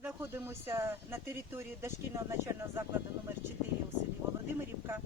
Знаходимося на території дошкільного навчального закладу номер 4 у селі Володимирівка.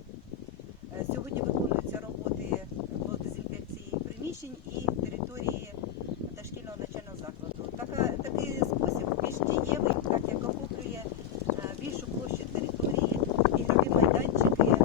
Е, Сьогодні виконуються роботи по дезінфекції приміщень і території дошкільного навчального закладу. Така, такий спосіб більш дієвий, так як охоплює е, більшу площу території, ігрові майданчики.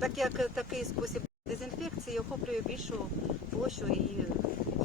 Так як такий спосіб дезінфекції охоплює більшу площу і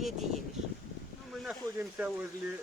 є дієвішим. Ну, Мы находимся возле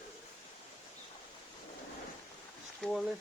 школы,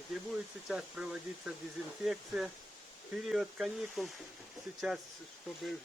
где будет сейчас проводиться дезинфекция. Период каникул сейчас, чтобы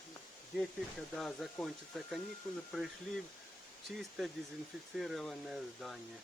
дети, когда закончатся каникулы, пришли в чисто дезинфицированное здание.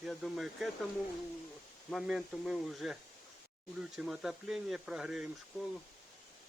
Я думаю, к этому моменту мы уже включим отопление, прогреем школу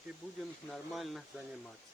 и будемо нормально займатися.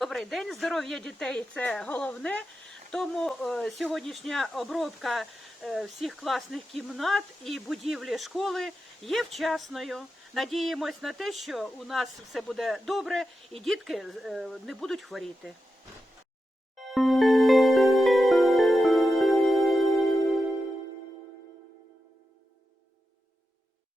Добрий день, здоров'я дітей це головне. Тому е, сьогоднішня обробка е, всіх класних кімнат і будівлі школи є вчасною. Надіємось на те, що у нас все буде добре і дітки е, не будуть хворіти.